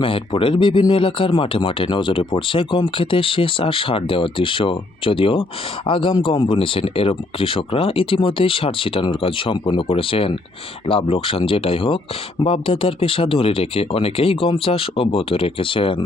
মেহেরপুরের বিভিন্ন এলাকার মাঠে মাঠে নজরে পড়ছে গম খেতে সেচ আর সার দেওয়ার দৃশ্য। যদিও আগাম গম বুনেছেন এরম কৃষকরা, ইতিমধ্যেই সার ছিটানোর কাজ সম্পন্ন করেছেন। লাভ লোকসান যেটাই হোক, বাপদাদার পেশা ধরে রেখে অনেকেই গম চাষ অব্যাহত রেখেছেন।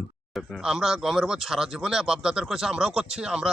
আমরা গমের উপর সারা জীবনে বাপদাদার করেছে আমরাও করছি। আমরা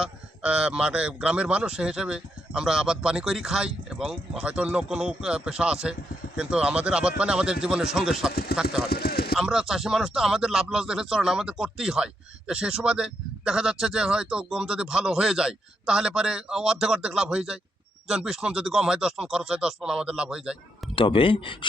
মাঠে গ্রামের মানুষ হিসেবে আমরা আবাদ পানি করি খাই এবং হয়তো অন্য কোনো পেশা আছে। কিন্তু আমাদের আবাদ পানি আমাদের জীবনের সঙ্গে সাথে থাকতে হবে। আমরা চাষি মানুষ তো আমাদের লাভ লস দেখলে চলে না আমাদের করতেই হয়। তো সেই সুবাদে দেখা যাচ্ছে যে হয়তো গম যদি ভালো হয়ে যায় তাহলে পরে অর্ধেক অর্ধেক লাভ হয়ে যায়। যেমন বিশ মন যদি গম হয় দশ মন খরচ হয় দশ মন আমাদের লাভ হয়ে যায়। তবে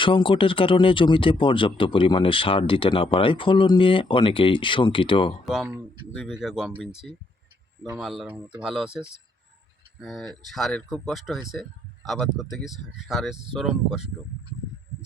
সংকটের কারণে জমিতে পর্যাপ্ত পরিমাণে সার দিতে না পারায় ফলন নিয়ে অনেকেই শঙ্কিত। গম দুই বিঘা গম বিনছি। গম আল্লাহর রহমতে ভালো আছে। সারের খুব কষ্ট হয়েছে। আবাদ করতে গিয়ে সারের চরম কষ্ট।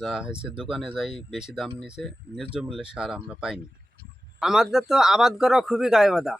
যা হয়েছে, দোকানে যাই, বেশি দাম নিছে, ন্যায্য মূল্যে সার আমরা পাইনি। আমাদের তো আবাদ করা খুবই গায়ে বাধা।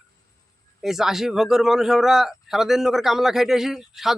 এই চাষি ভোগ্যর মানুষ আমরা সারাদিন নৌকার কামলা খাইতে এসি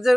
যে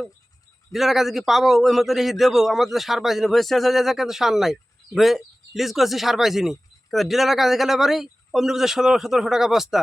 ডিলারের কাছে কি পাবো, ওই মতো এসে দেবো, আমাদের তো সার পাইছি ভয়ে শেষ হয়ে যাচ্ছে, কিন্তু সার নাই। ভয়ে লিজ করছি, সার পাইছি নি। কিন্তু ডিলারের কাছে গেলে পরেই অমনি বুঝে ষোলো, সতেরোশো টাকা বস্তা।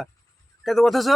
কিন্তু অথচ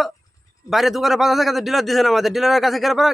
বাইরে দোকানে পাওয়া যাচ্ছে, কিন্তু ডিলার দিছে না আমাদের। ডিলারের কাছে গেলে পরে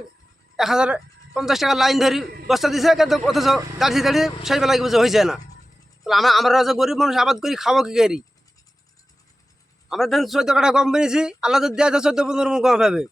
এক হাজার পঞ্চাশ টাকা লাইন ধরি, বস্তা দিছে, কিন্তু অথচ দাঁড়িয়ে দাঁড়িয়ে সেই বেলায় বুঝে হয়েছে না। তাহলে আমরা আমরা যে গরিব মানুষ, আবাদ করি, খাব কি করি? আমরা ধরুন চোদ্দ কাটা গম পেয়েছি আল্লাহ যদি দেয় চোদ্দ পনেরো মন গম পাবে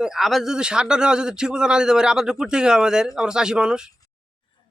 তো আবার যদি সারটা নেওয়া যদি ঠিক মতো না দিতে পারে আবার করতে হবে আমাদের, আমরা চাষি মানুষ?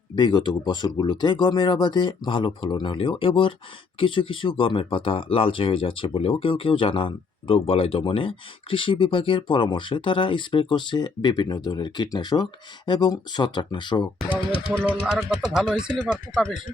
বিগত বছরগুলোতে গমের আবাদে ভালো ফলন হলেও এবার কিছু কিছু গমের পাতা লালচে হয়ে যাচ্ছে বলেও কেউ কেউ জানান। রোগবালাই দমনে কৃষি বিভাগের পরামর্শে তারা স্প্রে করছে বিভিন্ন ধরনের কীটনাশক এবং ছত্রাকনাশক। গমের ফলন আর কত ভালো হয়েছিল এবার পোকা বেশি।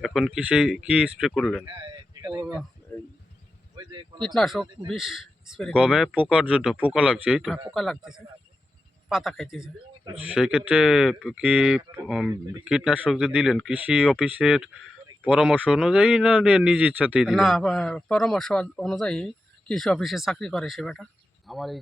এখন কি সেই কি স্প্রে করলেন? কীটনাশক বিষ স্প্রে গমে পোকার জন্য পোকা লাগছে এই তো? পোকা লাগতেছে। পাতা খাইতেছে। সেই ক্ষেত্রে কি উম, কীটনাশক যে দিলেন কৃষি অফিসের পরামর্শ অনুযায়ী না নিজ ইচ্ছাতেই না পরামর্শ অনুযায়ী কৃষি অফিসে চাকরি করে সে বেটা। আমার এই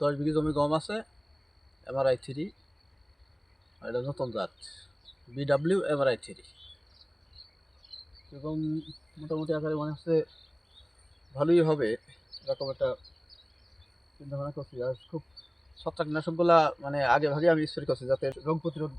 দশ বিঘি জমি গম আছে এমআরআই থ্রি এটা নতুন জাত বিডাব্লিউ এমআরআই থ্রি এবং মোটামুটি আকারে মনে হচ্ছে ভালোই হবে এরকম একটা চিন্তা ভাবনা করছি। আর খুব ছত্রাকনাশকগুলা মানে আগে ভাগে আমি স্প্রে করছি যাতে রোগ প্রতিরোধ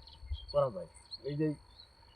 করা যায়। এই যে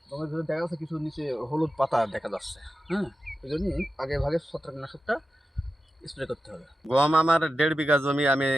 গমের ভিতরে দেখা যাচ্ছে কিছু নিচে হলুদ পাতা দেখা যাচ্ছে হ্যাঁ? এই জন্যই আগে ভাগে ছত্রাকনাশকটা স্প্রে করতে হবে। গম আমার দেড় বিঘা জমি আমি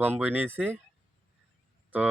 গম বই নিয়েছি। তো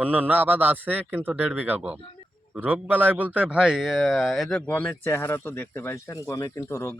অন্য অন্য আবাদ আছে, কিন্তু দেড় বিঘা গম। রোগ বালাই বলতে ভাই এই যে গমের চেহারা তো দেখতে পাইছেন, গমে কিন্তু রোগ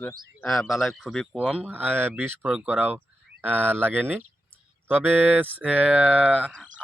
বালাই খুবই কম বিষ প্রয়োগ করাও লাগেনি। তবে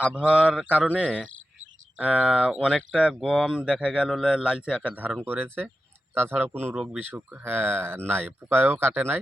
আবহাওয়ার কারণে অনেকটা গম দেখা গেল লালচে আকার ধারণ করেছে। তাছাড়া কোনো রোগ বিসুখ আহ, নাই পোকায়ও কাটে নাই।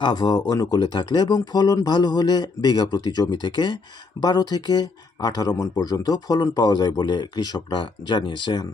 আবহাওয়া অনুকূলে থাকলে এবং ফলন ভালো হলে বিঘা প্রতি জমি থেকে বারো থেকে আঠারো মন পর্যন্ত ফলন পাওয়া যায় বলে কৃষকরা জানিয়েছেন।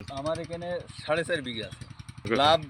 আমার এখানে সাড়ে চার বিঘা আছে। লাভ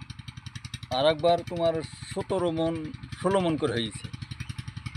আর একবার তোমার সতেরো মন ষোলো মন করে হয়েছে।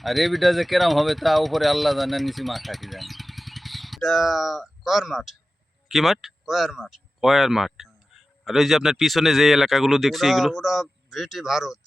আর এবিটা যে কেরাম হবে তা উপরে আল্লাহ জানে নিচে মা থাকি জানে। এটা কয়ার মাঠ। কি মাঠ? কয়ার মাঠ। কয়ার মাঠ। আর ওই যে আপনার পিছনে যে এলাকাগুলো দেখছি এগুলো? ওটা ভিটি ভারত।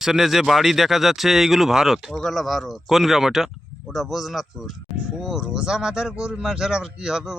পিছনে যে বাড়ি দেখা যাচ্ছে এইগুলো ভারত? ওগুলো ভারত। কোন গ্রাম ওটা? ওটা বোজনাথপুর ও রোজা মাথার গরিব মানুষের আবার কি হবে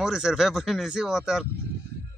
মরিচের ভেবে নিয়েছি ওতে আর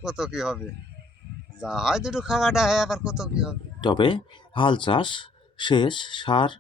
কত কি হবে? যা হয় দুটো খাওয়াটা হয় আবার কত কি হবে? তবে হাল চাষ শেষ সার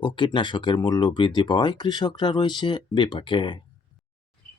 ও কীটনাশকের মূল্য বৃদ্ধি পাওয়ায় কৃষকরা রয়েছে বিপাকে।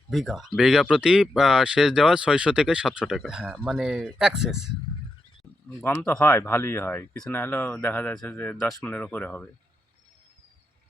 বিঘা। বিঘা প্রতি সেচ দেওয়া ছয়শো থেকে সাতশো টাকা। হ্যাঁ মানে অ্যাক্সেস গম তো হয় ভালোই হয়। কিছু না হলেও দেখা যাচ্ছে যে দশ মনের উপরে হবে।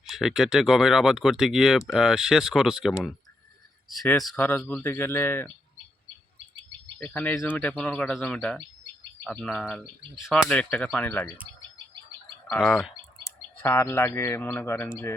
সেই ক্ষেত্রে গমের আবাদ করতে গিয়ে সেচ খরচ কেমন? শেষ খরচ বলতে গেলে এখানে এই জমিটা পনেরো কাটা জমিটা আপনার শ দেড়েক টাকা পানি লাগে। আর সার লাগে মনে করেন যে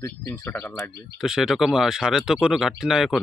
দুই তিনশো টাকা লাগবে। তো সেরকম সারের তো কোনো ঘাটতি নাই এখন?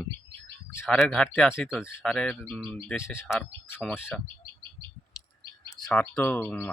সারের ঘাটতি আসি তো। সারের দেশে সার সমস্যা। সার তো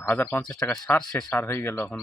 হাজার পঞ্চাশ টাকা সার সে সার হয়ে গেল এখন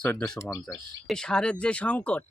চোদ্দোশো পঞ্চাশ। এই সারের যে সংকট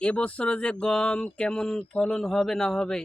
এবছরে যে গম কেমন ফলন হবে না হবে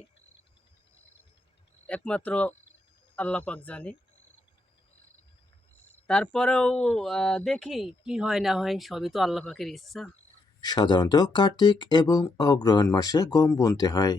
একমাত্র আল্লাহ পাক জানে। তারপরেও দেখি কি হয় না হয় সবই তো আল্লাহ পাকের ইচ্ছা। সাধারণত কার্তিক এবং অগ্রহায়ণ মাসে গম বুনতে হয়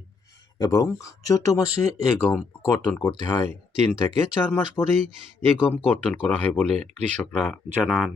এবং চৈত্র মাসে এ গম কর্তন করতে হয়। তিন থেকে চার মাস পরেই এ গম কর্তন করা হয় বলে কৃষকরা জানান।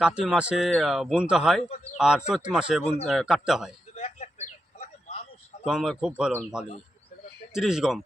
কার্তিক মাসে বুনতে হয় আর চৈত্র মাসে কাটতে হয়। গমের খুব ফলন ভালোই। তিরিশ গম।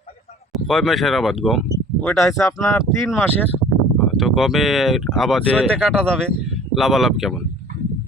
কয় মাসের আবাদ গম? ওইটা হচ্ছে আপনার তিন মাসের। তো গমে আবাদে চৈতে কাটা যাবে? লাভালাভ কেমন?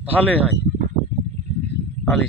ভালোই হয়। ভালোই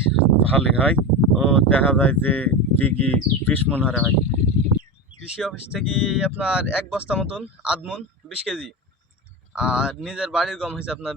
ভালোই হয়। ও দেখা যায় যে বিঘি বিশ মন হারে হয়। কৃষি অফিস থেকে আপনার এক বস্তা মতন আধমন বিশ কেজি আর নিজের বাড়ির গম হয়েছে আপনার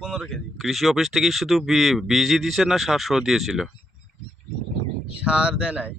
পনেরো কেজি। কৃষি অফিস থেকে শুধু বীজই দিছে না সার সহ দিয়েছিল? সার দেয় নাই।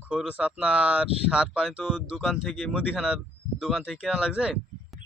খরচ আপনার সার পানি তো দোকান থেকে মুদিখানার দোকান থেকে কেনা লাগছে?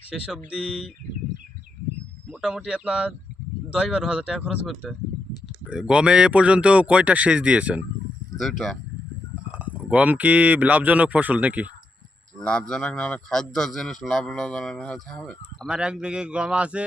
সেসব দি মোটামুটি আপনার দশ বারো হাজার টাকা খরচ করতে। গমে এ পর্যন্ত কয়টা সেচ দিয়েছেন? দুইটা। গম কি লাভজনক ফসল নাকি? লাভজনক না হলে খাদ্য জিনিস লাভ লাভজনক হতে হবে। আমার এক বিঘে গম আছে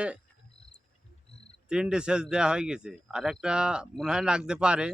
তিনটে সেচ দেওয়া হয়ে গেছে। আর একটা মনে হয় লাগতে পারে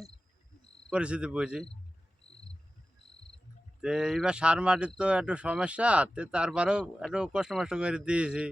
পরিস্থিতি বুঝি। তো এইবার সার মাটির তো একটু সমস্যা, তো তারপরেও একটু কষ্ট মষ্ট করে দিয়েছি।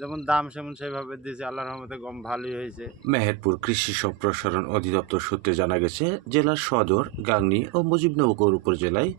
যেমন দাম সেমন সেভাবে দিয়েছি আল্লাহর রহমতে গম ভালোই হয়েছে। মেহেরপুর কৃষি সম্প্রসারণ অধিদপ্তর সূত্রে জানা গেছে, জেলার সদর, গাংনী ও মুজিবনগর উপজেলায়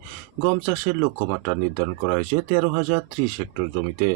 গম চাষের লক্ষ্যমাত্রা নির্ধারণ করা হয়েছে তেরো হাজার ত্রিশ হেক্টর জমিতে।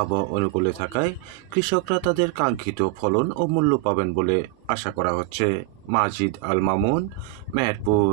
আবহাওয়া অনুকূলে থাকায় কৃষকরা তাদের কাঙ্ক্ষিত ফলন ও মূল্য পাবেন বলে আশা করা হচ্ছে। মাজিদ আল মামুন, মেহেরপুর।